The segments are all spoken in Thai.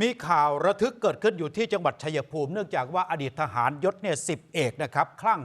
มีข่าวระทึกเกิดขึ้นอยู่ที่จังหวัดชัยภูมิ เนื่องจากว่าอดีตทหารยศเนี่ยสิบเอกนะครับคลั่ง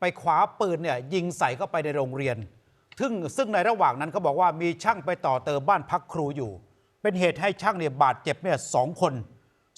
ไปคว้าปืนเนี่ยยิงใส่เข้าไปในโรงเรียน ซึ่งซึ่งในระหว่างนั้นเขาบอกว่ามีช่างไปต่อเติมบ้านพักครูอยู่ เป็นเหตุให้ช่างเนี่ยบาดเจ็บเนี่ยสองคน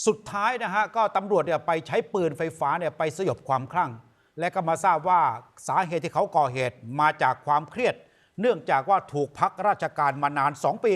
สุดท้ายนะฮะก็ตำรวจเนี่ยไปใช้ปืนไฟฟ้าเนี่ยไปสยบความคลั่ง และก็มาทราบว่าสาเหตุที่เขาก่อเหตุมาจากความเครียด เนื่องจากว่าถูกพักราชการมานาน 2 ปี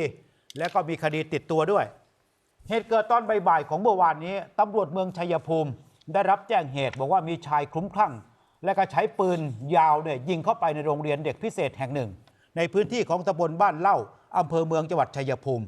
และก็มีคดีติดตัวด้วย เหตุเกิดตอนบ่ายๆของเมื่อวานนี้ตำรวจเมืองชัยภูมิ ได้รับแจ้งเหตุบอกว่ามีชายคลุ้มคลั่ง และก็ใช้ปืนยาวเนี่ยยิงเข้าไปในโรงเรียนเด็กพิเศษแห่งหนึ่ง ในพื้นที่ของตำบลบ้านเล่าอำเภอเมืองจังหวัดชัยภูมิ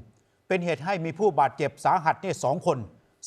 เป็นเหตุให้มีผู้บาดเจ็บสาหัสเนี่ยสองคน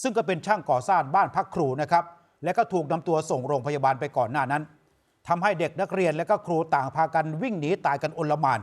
ซึ่งก็เป็นช่างก่อสร้างบ้านพักครูนะครับ และก็ถูกนำตัวส่งโรงพยาบาลไปก่อนหน้านั้นทำให้เด็กนักเรียนและก็ครูต่างพากันวิ่งหนีตายกันอลหมาน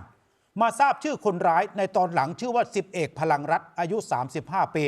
มาทราบชื่อคนร้ายในตอนหลังชื่อว่าสิบเอกพลังรัฐอายุ 35 ปี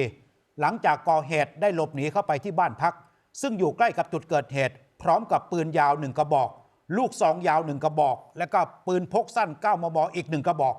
หลังจากก่อเหตุได้หลบหนีเข้าไปที่บ้านพัก ซึ่งอยู่ใกล้กับจุดเกิดเหตุ พร้อมกับปืนยาวหนึ่งกระบอก ลูกซองยาวหนึ่งกระบอก และก็ปืนพกสั้น 9 มมอีกหนึ่งกระบอก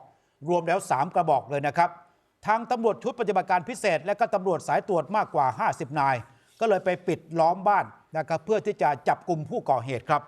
รวมแล้ว 3 กระบอกเลยนะครับ ทางตำรวจชุดปฏิบัติการพิเศษ และก็ตำรวจสายตรวจมากกว่า 50 นาย ก็เลยไปปิดล้อมบ้านนะครับเพื่อที่จะจับกลุ่มผู้ก่อเหตุครับ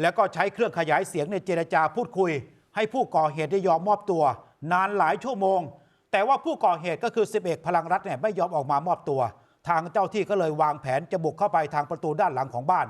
แล้วก็ใช้เครื่องขยายเสียงในเจรจาพูดคุย ให้ผู้ก่อเหตุได้ยอมมอบตัว นานหลายชั่วโมง แต่ว่าผู้ก่อเหตุก็คือสิบเอกพลังรัฐเนี่ยไม่ยอมออกมามอบตัว ทางเจ้าที่ก็เลยวางแผนจะบุกเข้าไปทางประตูด้านหลังของบ้าน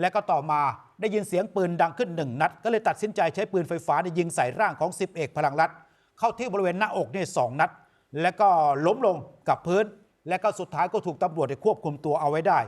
และก็ต่อมาได้ยินเสียงปืนดังขึ้นหนึ่งนัด ก็เลยตัดสินใจใช้ปืนไฟฟ้าเนี่ยยิงใส่ร่างของสิบเอกพลังรัฐเข้าที่บริเวณหน้าอกเนี่ยสองนัด แล้วก็ล้มลงกับพื้น และก็สุดท้ายก็ถูกตำรวจควบคุมตัวเอาไว้ได้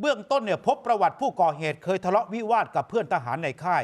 เบื้องต้นเนี่ยพบประวัติผู้ก่อเหตุเคยทะเลาะวิวาทกับเพื่อนทหารในค่าย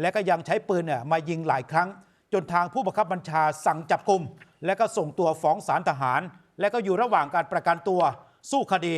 และก็ยังใช้ปืนเนี่ยมายิงหลายครั้ง จนทางผู้บังคับบัญชาสั่งจับกลุ่ม และก็ส่งตัวฟ้องศาลทหาร และก็อยู่ระหว่างการประกันตัว สู้คดี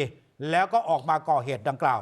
แล้วก็ออกมาก่อเหตุดังกล่าว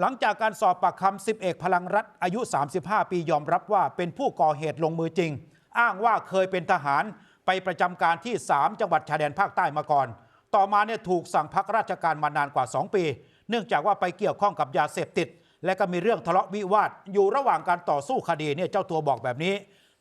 หลังจากการสอบปากคำสิบเอกพลังรัฐอายุ 35 ปียอมรับว่าเป็นผู้ก่อเหตุลงมือจริง อ้างว่าเคยเป็นทหารไปประจำการที่ 3 จังหวัดชายแดนภาคใต้มาก่อน ต่อมาเนี่ยถูกสั่งพักราชการมานานกว่า 2 ปี เนื่องจากว่าไปเกี่ยวข้องกับยาเสพติด และก็มีเรื่องทะเลาะวิวาทอยู่ระหว่างการต่อสู้คดีเนี่ยเจ้าตัวบอกแบบนี้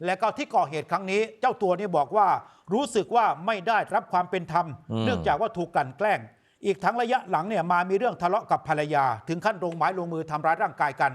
และก็ที่ก่อเหตุครั้งนี้ เจ้าตัวนี่บอกว่ารู้สึกว่าไม่ได้รับความเป็นธรรมอืมเนื่องจากว่าถูกกลั่นแกล้ง อีกทั้งระยะหลังเนี่ยมามีเรื่องทะเลาะกับภรรยา ถึงขั้นลงไม้ลงมือทำร้ายร่างกายกัน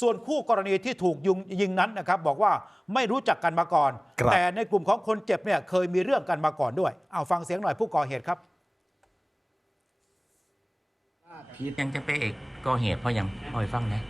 ส่วนคู่กรณีที่ถูกยุงยิงนั้นนะครับบอกว่าไม่รู้จักกันมาก่อนครับแต่ในกลุ่มของคนเจ็บเนี่ยเคยมีเรื่องกันมาก่อนด้วยเอาฟังเสียงหน่อยผู้ก่อเหตุครับ ผิดยังจะไปเอกก่อเหตุเพราะยังพอยฟังนะ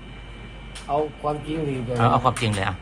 เอาความจริงสิเดี๋ยวเอาเอาความจริงเลยอะ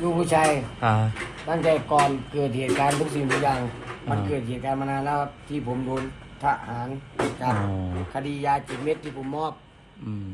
ลูกผู้ชายอ่า ตั้งแต่ก่อนเกิดเหตุการณ์ทุกสิ่งทุกอย่าง มันอ่าเกิดเหตุการณ์มานานแล้วครับที่ผมโดนทหารจับอ๋อ คดียาจิตเม็ดที่ผมมอบ อืม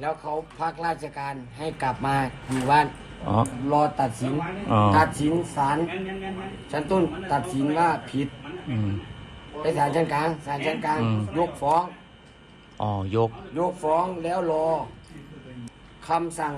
แล้วเขาพักราชการให้กลับมาอยู่บ้านอ๋อ รอตัดสิน อ๋อ ตัดสินศาลชั้นต้นตัดสินว่าผิด อืม ไปศาลชั้นกลางศาลชั้นกลางอืม ยกฟ้อง อ๋อยก ยกฟ้องแล้วรอคำสั่ง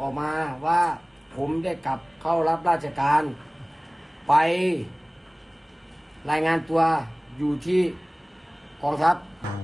ออกมาว่าผมได้กลับเข้ารับราชการ ไป รายงานตัวอยู่ที่กองทัพอ๋อ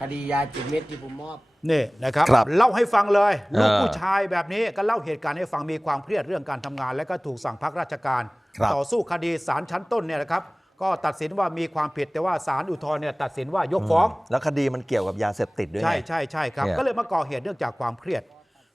คดียาจิตเม็ดที่ผมมอบ นี่นะครับ ครับเล่าให้ฟังเลยลูกเออผู้ชายแบบนี้ก็เล่าเหตุการณ์ให้ฟังมีความเครียดเรื่องการทำงาน และก็ถูกสั่งพักราชการ ครับ ต่อสู้คดีศาลชั้นต้นเนี่ยนะครับ ก็ตัดสินว่ามีความผิดแต่ว่าศาลอุทธรณ์เนี่ยตัดสินว่ายกฟ้อง แล้วคดีมันเกี่ยวกับยาเสพติดด้วยใช่ไงใช่ใช่ครับ เนี่ย ก็เลยมาก่อเหตุเนื่องจากความเครียด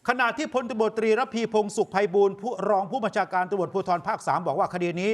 ขณะที่พลตำรวจตรีรพีพงศ์สุขภัยบูลย์ผู้รองผู้บัญชาการตำรวจภูธรภาค 3 บอกว่าคดีนี้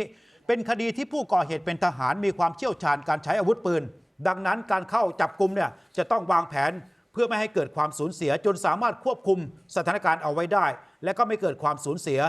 เป็นคดีที่ผู้ก่อเหตุเป็นทหารมีความเชี่ยวชาญการใช้อาวุธปืน ดังนั้นการเข้าจับกลุ่มเนี่ยจะต้องวางแผนเพื่อไม่ให้เกิดความสูญเสีย จนสามารถควบคุมสถานการณ์เอาไว้ได้ และก็ไม่เกิดความสูญเสีย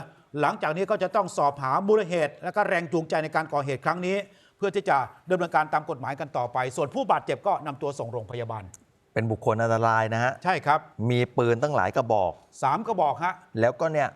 หลังจากนี้ก็จะต้องสอบหามูลเหตุ และก็แรงจูงใจในการก่อเหตุครั้งนี้เพื่อที่จะดำเนินการตามกฎหมายกันต่อไป ส่วนผู้บาดเจ็บก็นำตัวส่งโรงพยาบาล เป็นบุคคลอันตรายนะฮะ ใช่ครับมีปืนตั้งหลายกระบอก สามกระบอกฮะ แล้วก็เนี่ย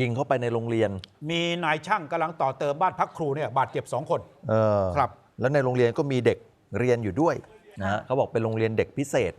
ยิงเข้าไปในโรงเรียน มีนายช่างกำลังต่อเติมบ้านพักครูเนี่ยบาดเจ็บสองคน เออครับ แล้วในโรงเรียนก็มีเด็กเรียนอยู่ด้วยนะฮะเขาบอกเป็นโรงเรียนเด็กพิเศษ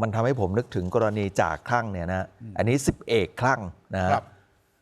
มันทำให้ผมนึกถึงกรณีจากคลั่งเนี่ยนะ อันนี้สิบเอกคลั่งนะฮะครับ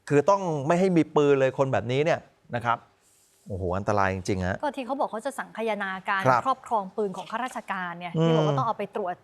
คือต้องไม่ให้มีปืนเลยคนแบบนี้เนี่ยนะครับ โอ้โห อันตรายจริงๆฮะ ก็ที่เขาบอกเขาจะสังคายนาการครับครอบครองปืนของข้าราชการเนี่ยอืมที่บอกว่าต้องเอาไปตรวจ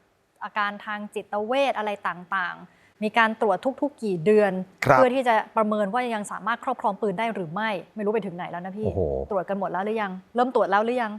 อาการทางจิตเวชอะไรต่างๆ มีการตรวจทุกๆ กี่เดือน ครับ เพื่อที่จะประเมินว่ายังสามารถครอบครองปืนได้หรือไม่ ไม่รู้ไปถึงไหนแล้วนะพี่ โอ้โห ตรวจกันหมดแล้วหรือยัง เริ่มตรวจแล้วหรือยัง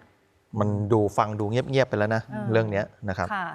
มันดูฟังดูเงียบๆไปแล้วนะ เออ เรื่องเนี้ยนะครับ ค่ะ